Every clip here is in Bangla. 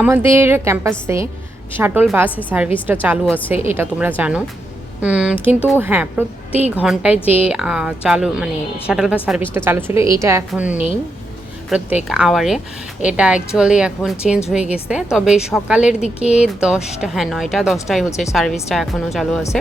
আমাদের ক্যাম্পাসে শাটল বাস সার্ভিসটা চালু আছে, এটা তোমরা জানো। কিন্তু হ্যাঁ প্রতি ঘন্টায় যে চালু মানে শাটল বাস সার্ভিসটা চালু ছিল, এটা এখন নেই প্রত্যেক আওয়ারে এটা অ্যাকচুয়ালি এখন চেঞ্জ হয়ে গেছে, তবে সকালের দিকে দশটা হ্যাঁ নয়টা, দশটায় হচ্ছে সার্ভিসটা এখনও চালু আছে।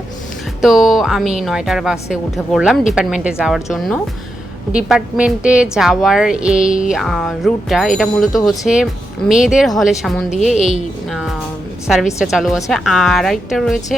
তো আমি নয়টার বাসে উঠে পড়লাম ডিপার্টমেন্টে যাওয়ার জন্য। ডিপার্টমেন্টে যাওয়ার এই রুটটা, এটা মূলত হচ্ছে মেয়েদের হলের সামন দিয়ে এই সার্ভিসটা চালু আছে। আর আরেকটা রয়েছে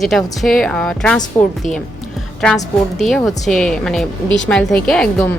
যেটা হচ্ছে ট্রান্সপোর্ট দিয়ে। ট্রান্সপোর্ট দিয়ে হচ্ছে মানে বিশ মাইল থেকে একদম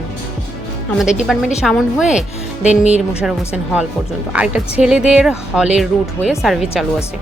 আমাদের ডিপার্টমেন্টে সামন হয়ে দেন মীর মুশারফ হোসেন হল পর্যন্ত। আরেকটা ছেলেদের হলের রুট হয়ে সার্ভিস চালু আছে।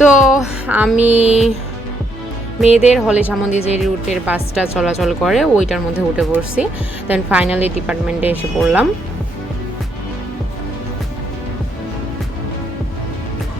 তো আমি মেয়েদের হলে সামন দিয়ে যে রুটের বাসটা চলাচল করে, ওইটার মধ্যে উঠে পড়ছি। দেন ফাইনালি ডিপার্টমেন্টে এসে পড়লাম।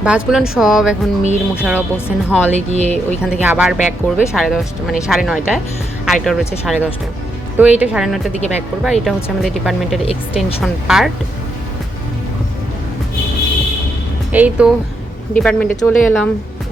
বাসগুলো সব এখন মীর মোশারফ হোসেন হলে গিয়ে ওইখান থেকে আবার ব্যাক করবে সাড়ে দশটা মানে সাড়ে নয়টায়। আরেকটা রয়েছে সাড়ে দশটায়। তো এইটা সাড়ে নয়টার দিকে ব্যাক করবে। আর এটা হচ্ছে আমাদের ডিপার্টমেন্টের এক্সটেনশন পার্ট এই তো ডিপার্টমেন্টে চলে এলাম।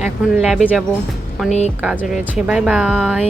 এখন ল্যাবে যাব। অনেক কাজ রয়েছে। Bye bye.